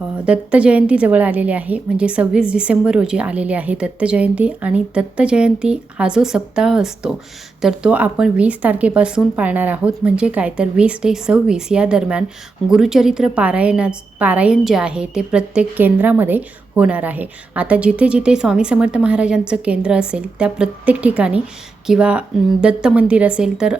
दत्त जयंती जवळ आलेली आहे. म्हणजे सव्वीस डिसेंबर रोजी आलेली आहे दत्त जयंती आणि दत्त जयंती हा जो सप्ताह असतो तर तो आपण वीस तारखेपासून पाळणार आहोत. म्हणजे काय? तर वीस ते सव्वीस या दरम्यान गुरुचरित्र पारायणा पारायण जे आहे ते प्रत्येक केंद्रामध्ये होणार आहे. आता जिथे जिथे स्वामी समर्थ महाराजांचं केंद्र असेल त्या प्रत्येक ठिकाणी किंवा दत्त मंदिर असेल तर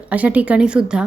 अशा ठिकाणीसुद्धा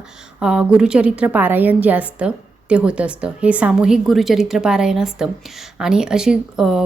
गुरुचरित्र पारायण जे असतं ते होत असतं. हे सामूहिक गुरुचरित्र पारायण असतं. आणि अशी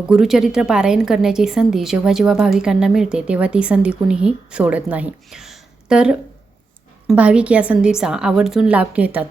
गुरुचरित्र पारायण करण्याची संधी जेव्हा जेव्हा भाविकांना मिळते तेव्हा ती संधी कुणीही सोडत नाही. तर भाविक या संधीचा आवर्जून लाभ घेतात.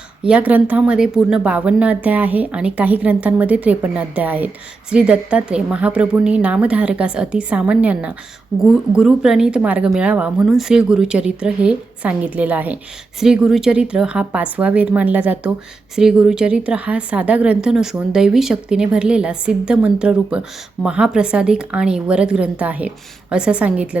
या ग्रंथामध्ये पूर्ण बावन्न अध्याय आहे आणि काही ग्रंथांमध्ये त्रेपन्न अध्याय आहेत. श्री दत्तात्रय महाप्रभूंनी नामधारकास अतिसामान्यांना गु गुरुप्रणीत मार्ग मिळावा म्हणून श्री गुरुचरित्र हे सांगितलेलं आहे. श्री गुरुचरित्र हा पाचवा वेद मानला जातो. श्री गुरुचरित्र हा साधा ग्रंथ नसून दैवी शक्तीने भरलेला सिद्ध मंत्ररूप महाप्रसादिक आणि वरद ग्रंथ आहे असं सांगितलं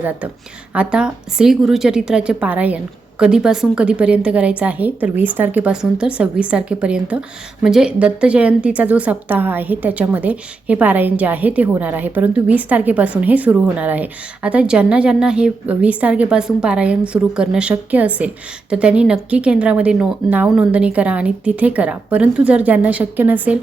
जातं. आता श्री गुरुचरित्राचे पारायण कधीपासून कधीपर्यंत करायचं आहे? तर वीस तारखेपासून तर सव्वीस तारखेपर्यंत. म्हणजे दत्त जयंतीचा जो सप्ताह आहे त्याच्यामध्ये हे पारायण जे आहे ते होणार आहे. परंतु वीस तारखेपासून हे सुरू होणार आहे. आता ज्यांना ज्यांना हे वीस तारखेपासून पारायण सुरू करणं शक्य असेल तर त्यांनी नक्की केंद्रामध्ये नो नाव नोंदणी करा आणि तिथे करा. परंतु जर ज्यांना शक्य नसेल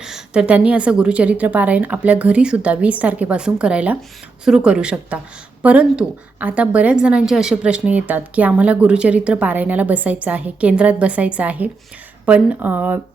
तर त्यांनी असं गुरुचरित्र पारायण आपल्या घरीसुद्धा वीस तारखेपासून करायला सुरू करू शकता. परंतु आता बऱ्याच जणांचे असे प्रश्न येतात की आम्हाला गुरुचरित्र पारायणाला बसायचं आहे केंद्रात बसायचं आहे पण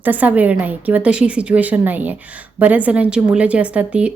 तसा वेळ नाही किंवा तशी सिच्युएशन नाही आहे बऱ्याच जणांची मुलं जी असतात ती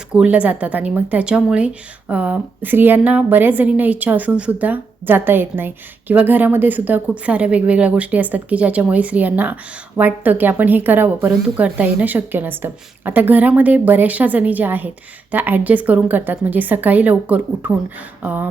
स्कूलला जातात आणि मग त्याच्यामुळे स्त्रियांना बऱ्याच जणींना इच्छा असूनसुद्धा जाता येत नाही. किंवा घरामध्ये सुद्धा खूप साऱ्या वेगवेगळ्या गोष्टी असतात की ज्याच्यामुळे स्त्रियांना वाटतं की आपण हे करावं परंतु करता येणं शक्य नसतं. आता घरामध्ये बऱ्याचशा जणी ज्या आहेत त्या ॲडजस्ट करून करतात. म्हणजे सकाळी लवकर उठून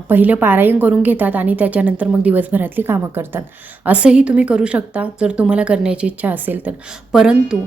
पहिलं पारायण करून घेतात आणि त्याच्यानंतर मग दिवसभरातली कामं करतात. असंही तुम्ही करू शकता जर तुम्हाला करण्याची इच्छा असेल तर. परंतु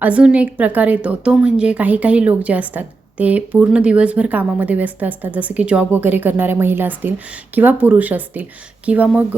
अजून एक प्रकार येतो तो म्हणजे काही काही लोक जे असतात ते पूर्ण दिवसभर कामामध्ये व्यस्त असतात. जसं की जॉब वगैरे करणाऱ्या महिला असतील किंवा पुरुष असतील किंवा मग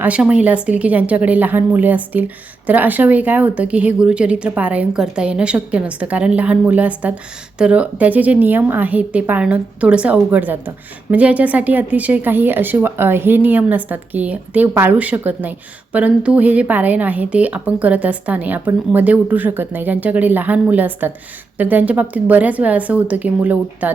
अशा महिला असतील की ज्यांच्याकडे लहान मुले असतील तर अशा वेळी काय होतं की हे गुरुचरित्र पारायण करता येणं शक्य नसतं. कारण लहान मुलं असतात तर त्याचे जे नियम आहेत ते पाळणं थोडंसं अवघड जातं. म्हणजे याच्यासाठी अतिशय काही असे वा- हे नियम नसतात की ते पाळूच शकत नाही. परंतु हे जे पारायण आहे ते आपण करत असताना आपण मध्ये उठू शकत नाही. ज्यांच्याकडे लहान मुलं असतात तर त्यांच्या बाबतीत बऱ्याच वेळा असं होतं की मुलं उठतात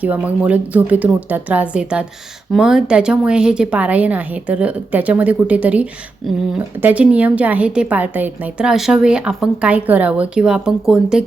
किंवा मग मुलं झोपेतून उठतात त्रास देतात. मग त्याच्यामुळे हे जे पारायण आहे तर त्याच्यामध्ये कुठे कुठेतरी त्याचे नियम जे आहे ते पाळता येत नाही तर अशा वेळी आपण काय करावं किंवा आपण कोणते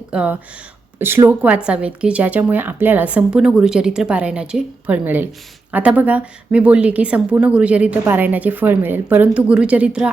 श्लोक वाचावेत की ज्याच्यामुळे आपल्याला संपूर्ण गुरुचरित्र पारायणाचे फळ मिळेल? आता बघा मी बोलली की संपूर्ण गुरुचरित्र पारायणाचे फळ मिळेल परंतु गुरुचरित्र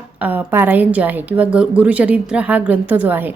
पारायण जे आहे किंवा ग गुरुचरित्र हा ग्रंथ जो आहे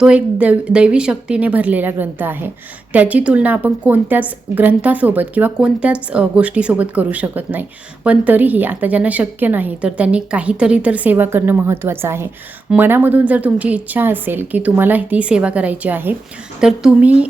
तो एक दैव दैवी शक्तीने भरलेला ग्रंथ आहे. त्याची तुलना आपण कोणत्याच ग्रंथासोबत किंवा कोणत्याच गोष्टीसोबत करू शकत नाही. पण तरीही आता ज्यांना शक्य नाही तर त्यांनी काहीतरी तर सेवा करणं महत्त्वाचं आहे. मनामधून जर तुमची इच्छा असेल की तुम्हाला ती सेवा करायची आहे तर तुम्ही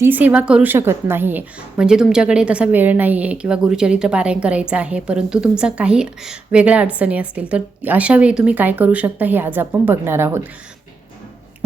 ती सेवा करू शकत नाही आहे म्हणजे तुमच्याकडे तसा वेळ नाही आहे किंवा गुरुचरित्र पारायण करायचं आहे परंतु तुमचा काही वेगळ्या अडचणी असतील तर अशा वेळी तुम्ही काय करू शकता हे आज आपण बघणार आहोत.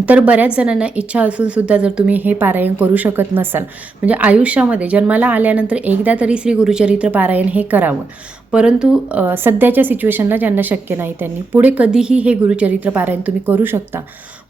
तर बऱ्याच जणांना इच्छा असून सुद्धा जर तुम्ही हे पारायण करू शकत नसाल म्हणजे आयुष्यामध्ये जन्माला आल्यानंतर एकदा तरी श्री गुरुचरित्र पारायण हे करावं. परंतु सध्याच्या सिच्युएशनला ज्यांना शक्य नाही त्यांनी पुढे कधीही हे गुरुचरित्र पारायण तुम्ही करू शकता.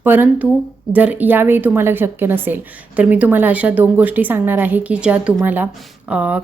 परंतु जर यावेळी तुम्हाला शक्य नसेल तर मी तुम्हाला अशा दोन गोष्टी सांगणार आहे की ज्या तुम्हाला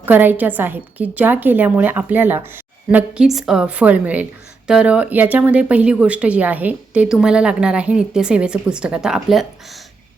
करायच्याच आहेत की ज्या केल्यामुळे आपल्याला नक्कीच फळ मिळेल. तर याच्यामध्ये पहिली गोष्ट जी आहे ते तुम्हाला लागणार आहे नित्यसेवेचं पुस्तक. आता आपल्या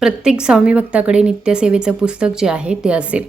प्रत्येक स्वामी भक्ताकडे नित्यसेवेचं पुस्तक जे आहे ते असेल.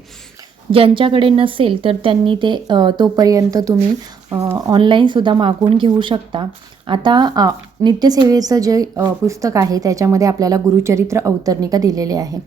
ज्यांच्याकडे नसेल तर त्यांनी ते तोपर्यंत तुम्ही ऑनलाईनसुद्धा मागवून घेऊ शकता. आता नित्यसेवेचं जे पुस्तक आहे त्याच्यामध्ये आपल्याला गुरुचरित्र अवतरणिका दिलेली आहे.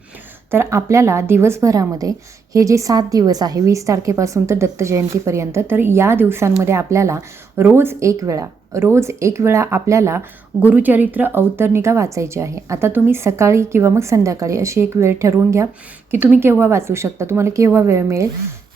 तर आपल्याला दिवसभरामध्ये हे जे सात दिवस आहे वीस तारखेपासून तर दत्त जयंतीपर्यंत तर या दिवसांमध्ये आपल्याला रोज एक वेळा रोज एक वेळा आपल्याला गुरुचरित्र अवतरणिका वाचायची आहे. आता तुम्ही सकाळी किंवा मग संध्याकाळी अशी एक वेळ ठरवून घ्या की तुम्ही केव्हा वाचू शकता? तुम्हाला केव्हा वेळ मिळेल?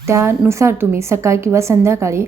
त्यानुसार तुम्ही सकाळ किंवा संध्याकाळी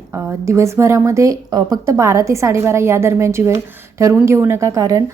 दिवसभरामध्ये फक्त बारा ते साडेबारा या दरम्यानची वेळ ठरवून घेऊ नका. कारण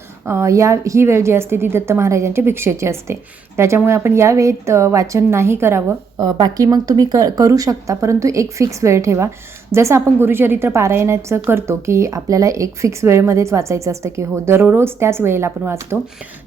या ही वेळ जी असते ती दत्त महाराजांच्या भिक्षेची असते. त्याच्यामुळे आपण या वेळेत वाचन नाही करावं. बाकी मग तुम्ही क करू शकता. परंतु एक फिक्स वेळ ठेवा. जसं आपण गुरुचरित्र पारायणाचं करतो की आपल्याला एक फिक्स वेळेमध्येच वाचायचं असतं की हो दररोज त्याच वेळेला आपण वाचतो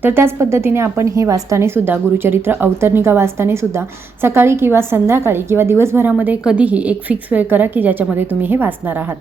तर त्याच पद्धतीने आपण हे वाचताना सुद्धा गुरुचरित्र अवतरणिका वाचताना सुद्धा सकाळी किंवा संध्याकाळी किंवा दिवसभरामध्ये कधीही एक फिक्स वेळ करा की ज्याच्यामध्ये तुम्ही हे वाचणार आहात.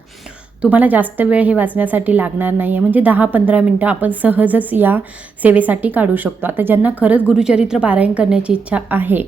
तुम्हाला जास्त वेळ हे वाचण्यासाठी लागणार नाही आहे म्हणजे दहा पंधरा मिनटं आपण सहजच या सेवेसाठी काढू शकतो. आता ज्यांना खरंच गुरुचरित्र पारायण करण्याची इच्छा आहे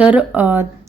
तर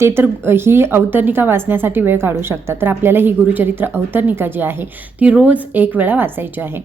ते तर ही अवतरनिका वाचण्यासाठी वेळ काढू शकतात. तर आपल्याला ही गुरुचरित्र अवतरनिका जी आहे ती रोज एक वेळा वाचायची आहे.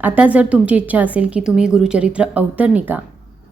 आता जर तुमची इच्छा असेल की तुम्ही गुरुचरित्र अवतरनिका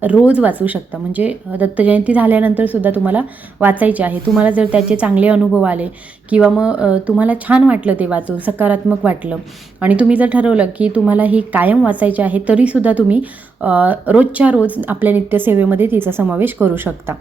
रोज वाचू शकता म्हणजे दत्तजयंती झाल्यानंतरसुद्धा झाल्यानंतर सुद्धा तुम्हाला वाचायचे आहे. तुम्हाला जर त्याचे चांगले अनुभव आले किंवा मग तुम्हाला छान वाटलं ते वाचून सकारात्मक वाटलं आणि तुम्ही जर ठरवलं की तुम्हाला ही कायम वाचायची आहे तरीसुद्धा तुम्ही रोजच्या रोज आपल्या नित्यसेवेमध्ये तिचा समावेश करू शकता.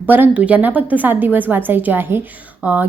परंतु ज्यांना फक्त सात दिवस वाचायचे आहे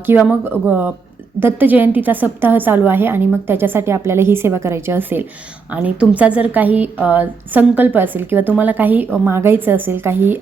किंवा मग दत्त जयंतीचा सप्ताह चालू आहे आणि मग त्याच्यासाठी आपल्याला ही सेवा करायची असेल. आणि तुमचा जर काही संकल्प असेल किंवा तुम्हाला काही मागायचं असेल काही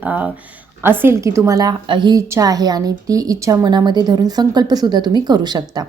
असेल की तुम्हाला ही इच्छा आहे आणि ती इच्छा मनामध्ये धरून संकल्पसुद्धा तुम्ही करू शकता.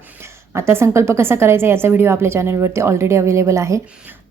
आता संकल्प कसा करायचा याचा व्हिडिओ आपल्या चॅनलवरती ऑलरेडी अवेलेबल आहे.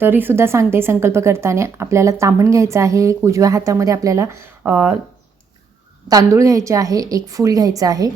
तरीसुद्धा सांगते संकल्प करताना आपल्याला तांबण घ्यायचं आहे एक उजव्या हातामध्ये आपल्याला तांदूळ घ्यायचे आहे एक फूल घ्यायचं आहे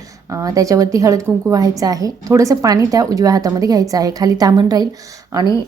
त्याच्यावरती हळद कुंकू व्हायचं आहे. थोडंसं पाणी त्या उजव्या हातामध्ये घ्यायचं आहे. खाली तामण राहील आणि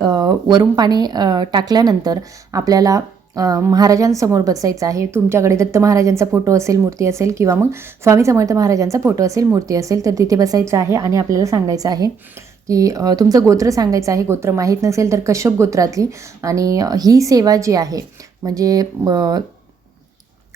वरून पाणी टाकल्यानंतर आपल्याला महाराजांसमोर बसायचं आहे. तुमच्याकडे दत्त महाराजांचा फोटो असेल मूर्ती असेल किंवा मग स्वामी समर्थ महाराजांचा फोटो असेल मूर्ती असेल तर तिथे बसायचं आहे आणि आपल्याला सांगायचं आहे की तुमचं गोत्र सांगायचं आहे. गोत्र माहीत नसेल तर कश्यप गोत्रातली आणि ही सेवा जी आहे म्हणजे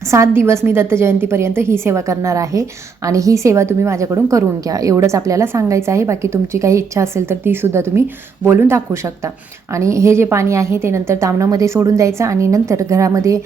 सात दिवस मी दत्त जयंतीपर्यंत ही सेवा करणार आहे आणि ही सेवा तुम्ही माझ्याकडून करून घ्या. एवढंच आपल्याला सांगायचं आहे. बाकी तुमची काही इच्छा असेल तर तीसुद्धा तुम्ही बोलून दाखवू शकता. आणि हे जे पाणी आहे ते नंतर तामणामध्ये सोडून द्यायचं आणि नंतर घरामध्ये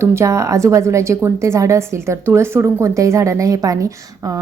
तुमच्या आजूबाजूला जे कोणते झाडं असतील तर तुळस सोडून कोणत्याही झाडांना हे पाणी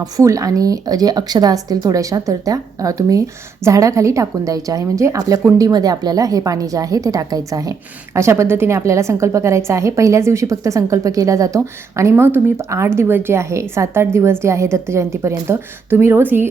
फुल फूल आणि जे अक्षदा असतील थोड्याशा तर त्या तुम्ही झाडाखाली टाकून द्यायच्या आहे. म्हणजे आपल्या कुंडीमध्ये आपल्याला हे पाणी जे आहे ते टाकायचं आहे. अशा पद्धतीने आपल्याला संकल्प करायचा आहे. पहिल्याच दिवशी फक्त संकल्प केला जातो. आणि मग तुम्ही आठ दिवस जे आहे सात आठ दिवस जे आहे दत्त जयंतीपर्यंत तुम्ही रोज ही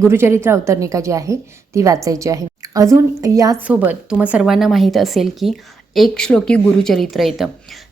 गुरुचरित्र अवतरणिका जी आहे ती वाचायची आहे. अजून याचसोबत तुम्हा सर्वांना माहीत असेल की एक श्लोकी गुरुचरित्र येतं.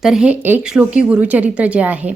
तर हे एक श्लोकी गुरुचरित्र जे आहे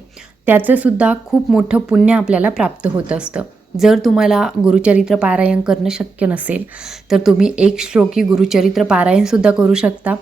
त्याचंसुद्धा खूप मोठं पुण्य आपल्याला प्राप्त होत असतं. जर तुम्हाला गुरुचरित्र पारायण करणं शक्य नसेल तर तुम्ही एक श्लोकी गुरुचरित्र पारायणसुद्धा करू शकता.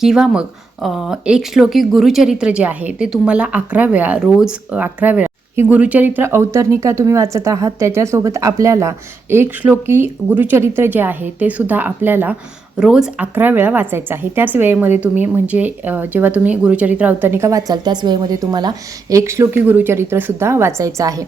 किंवा मग एक श्लोकी गुरुचरित्र जे आहे ते तुम्हाला अकरा वेळा रोज अकरा वेळा. ही गुरुचरित्र अवतरणिका तुम्ही वाचत आहात त्याच्यासोबत आपल्याला एक श्लोकी गुरुचरित्र जे आहे ते सुद्धा आपल्याला रोज अकरा वेळा वाचायचं आहे. त्याच वेळेमध्ये तुम्ही म्हणजे जेव्हा तुम्ही गुरुचरित्र अवतरणिका वाचाल त्याच वेळेमध्ये तुम्हाला एक श्लोकी गुरुचरित्रसुद्धा वाचायचं आहे.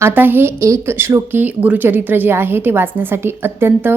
आता हे एक श्लोकी गुरुचरित्र जे आहे ते वाचण्यासाठी अत्यंत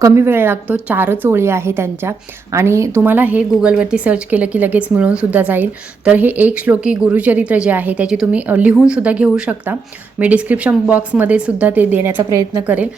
कमी वेळ लागतो. चारच ओळी आहे त्यांच्या. आणि तुम्हाला हे गुगलवरती सर्च केलं की लगेच मिळूनसुद्धा जाईल. तर हे एक श्लोकी गुरुचरित्र जे आहे त्याची तुम्ही लिहूनसुद्धा घेऊ शकता. मी डिस्क्रिप्शन बॉक्समध्ये सुद्धा ते देण्याचा प्रयत्न करेल.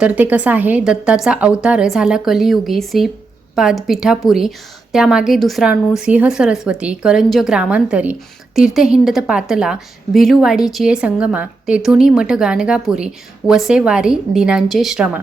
तर ते कसं आहे दत्ताचा अवतार झाला कली कलियुगी श्रीपाद पिठापुरी त्यामागे दुसरा नूळ सिंह सरस्वती करंज ग्रामांतरी तीर्थ हिंडत पातला भिलुवाडीची संगमा तेथुनी मठ गाणगापुरी वसे वारी दिनांचे श्रमा.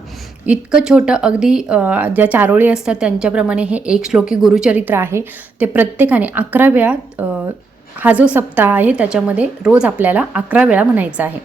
इतकं छोटं अगदी ज्या चारोळी असतात त्यांच्याप्रमाणे हे एक श्लोकी गुरुचरित्र आहे. ते प्रत्येकाने अकरा वेळा हा जो सप्ताह आहे त्याच्यामध्ये रोज आपल्याला अकरा वेळा म्हणायचा आहे.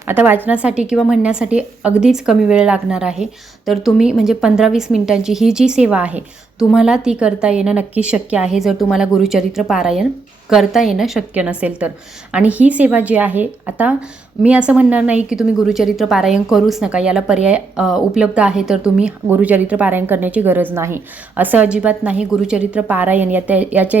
आता वाचनासाठी किंवा म्हणण्यासाठी अगदीच कमी वेळ लागणार आहे. तर तुम्ही म्हणजे पंधरा वीस मिनिटांची ही जी सेवा आहे तुम्हाला ती करता येणं नक्कीच शक्य आहे जर तुम्हाला गुरुचरित्र पारायण करता येणं शक्य नसेल तर. आणि ही सेवा जी आहे आता मी असं म्हणणार नाही की तुम्ही गुरुचरित्र पारायण करूच नका याला पर्याय उपलब्ध आहे तर तुम्ही गुरुचरित्र पारायण करण्याची गरज नाही. असं अजिबात नाही गुरुचरित्र पारायण या त्या याच्या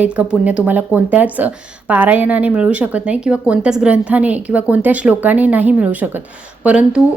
इतकं पुण्य तुम्हाला कोणत्याच पारायणाने मिळू शकत नाही किंवा कोणत्याच ग्रंथाने किंवा कोणत्या श्लोकाने नाही मिळू शकत. परंतु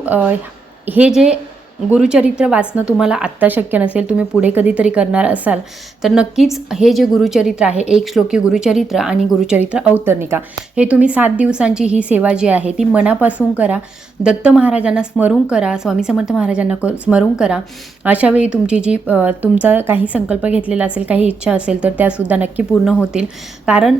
हे जे गुरुचरित्र वाचणं तुम्हाला आत्ता शक्य नसेल तुम्ही पुढे कधीतरी करणार असाल तर नक्कीच हे जे गुरुचरित्र आहे एक श्लोकी गुरुचरित्र आणि गुरुचरित्र अवतरणिका हे तुम्ही सात दिवसांची ही सेवा जी आहे ती मनापासून करा दत्त महाराजांना स्मरून करा स्वामी समर्थ महाराजांना क स्मरून करा अशा वेळी तुमची जी तुमचा काही संकल्प घेतलेला असेल काही इच्छा असेल तर त्यासुद्धा नक्की पूर्ण होतील. कारण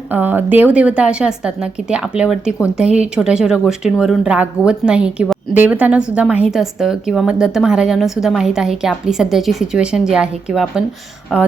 देवदेवता अशा असतात ना की ते आपल्यावरती कोणत्याही छोट्या छोट्या गोष्टींवरून रागवत नाही किंवा देवतांना सुद्धा माहीत असतं किंवा मग दत्त महाराजांना सुद्धा माहीत आहे की आपली सध्याची सिच्युएशन जी आहे किंवा आपण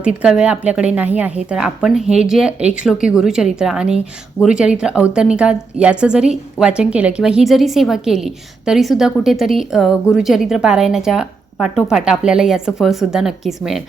तितका वेळ आपल्याकडे नाही आहे तर आपण हे जे एक श्लोकी गुरुचरित्र आणि गुरुचरित्र अवतरणिका याचं जरी वाचन केलं किंवा ही जरी सेवा केली तरीसुद्धा कुठेतरी गुरुचरित्र पारायणाच्या पाठोपाठ आपल्याला याचं फळसुद्धा नक्कीच मिळेल.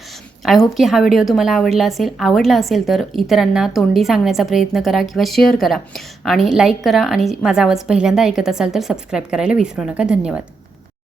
आय होप की हा व्हिडिओ तुम्हाला आवडला असेल. आवडला असेल तर इतरांना तोंडी सांगण्याचा प्रयत्न करा किंवा शेअर करा. आणि लाईक करा आणि माझा आवाज पहिल्यांदा ऐकत असाल तर सबस्क्राईब करायला विसरू नका. धन्यवाद.